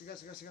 Sige, sige, sige,